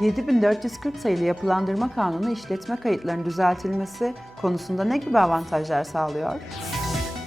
7440 sayılı Yapılandırma Kanunu işletme kayıtlarının düzeltilmesi konusunda ne gibi avantajlar sağlıyor?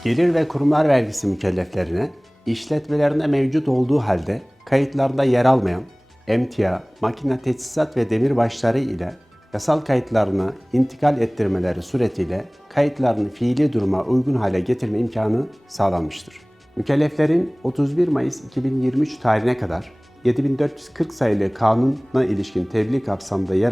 Gelir ve kurumlar vergisi mükelleflerine işletmelerinde mevcut olduğu halde kayıtlarda yer almayan emtia, makine teçhizat ve demirbaşları ile yasal kayıtlarını intikal ettirmeleri suretiyle kayıtlarını fiili duruma uygun hale getirme imkanı sağlanmıştır. Mükelleflerin 31 Mayıs 2023 tarihine kadar 7440 sayılı kanuna ilişkin tebliğ kapsamında yer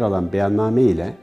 alan beyanname ile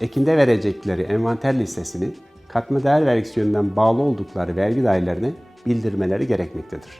ekinde verecekleri envanter listesini katma değer vergisi yönünden bağlı oldukları vergi dairelerine bildirmeleri gerekmektedir.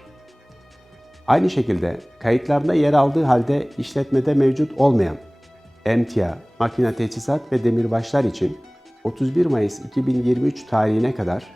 Aynı şekilde kayıtlarında yer aldığı halde işletmede mevcut olmayan emtia, makine teçhizat ve demirbaşlar için 31 Mayıs 2023 tarihine kadar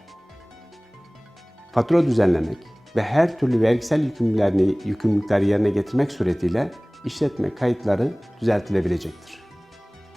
fatura düzenlemek ve her türlü vergisel yükümlülüklerini, yükümlülükleri yerine getirmek suretiyle işletme kayıtları düzeltilebilecektir.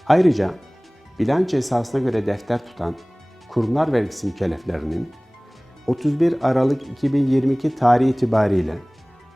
Ayrıca bilanço esasına göre defter tutan kurumlar vergisi mükelleflerinin 31 Aralık 2022 tarihi itibariyle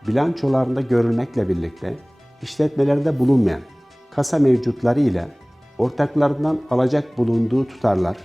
bilançolarında görülmekle birlikte işletmelerinde bulunmayan kasa mevcutları ile ortaklarından alacak bulunduğu tutarlar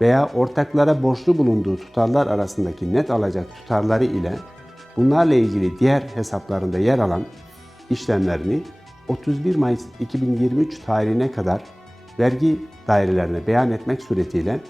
veya ortaklara borçlu bulunduğu tutarlar arasındaki net alacak tutarları ile bunlarla ilgili diğer hesaplarında yer alan işlemlerini 31 Mayıs 2023 tarihine kadar vergi dairelerine beyan etmek suretiyle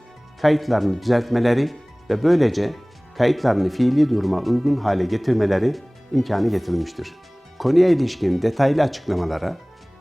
kayıtlarını düzeltmeleri ve böylece kayıtlarını fiili duruma uygun hale getirmeleri imkanı getirilmiştir. Konuya ilişkin detaylı açıklamalara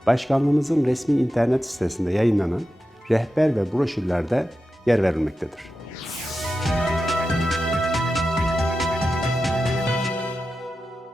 Başkanlığımızın resmi internet sitesinde yayınlanan rehber ve broşürlerde yer verilmektedir.